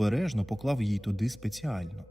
обережно поклав її туди спеціально.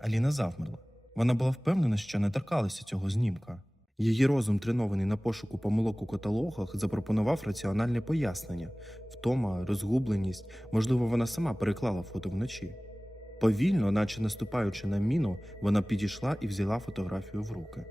Аліна завмерла. Вона була впевнена, що не торкалася цього знімка. Її розум, тренований на пошуку помилок у каталогах, запропонував раціональне пояснення втома, розгубленість, можливо, вона сама переклала фото вночі. Повільно, наче наступаючи на міну, вона підійшла і взяла фотографію в руки.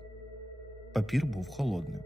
Папір був холодним.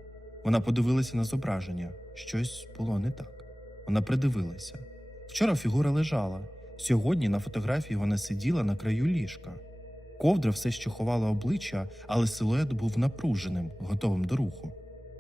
Вона подивилася на зображення. Щось було не так. Вона придивилася. Вчора фігура лежала. Сьогодні на фотографії вона сиділа на краю ліжка. Ковдра все ще ховала обличчя, але силует був напруженим, готовим до руху.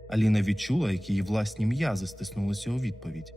Аліна відчула, як її власні м'язи стиснулися у відповідь.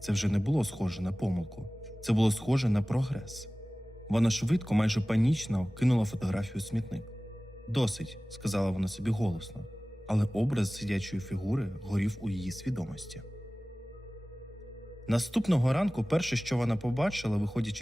Це вже не було схоже на помилку, це було схоже на прогрес. Вона швидко, майже панічно кинула фотографію у смітник. Досить, сказала вона собі голосно, але образ сидячої фігури горів у її свідомості. Наступного ранку перше, що вона побачила, виходячи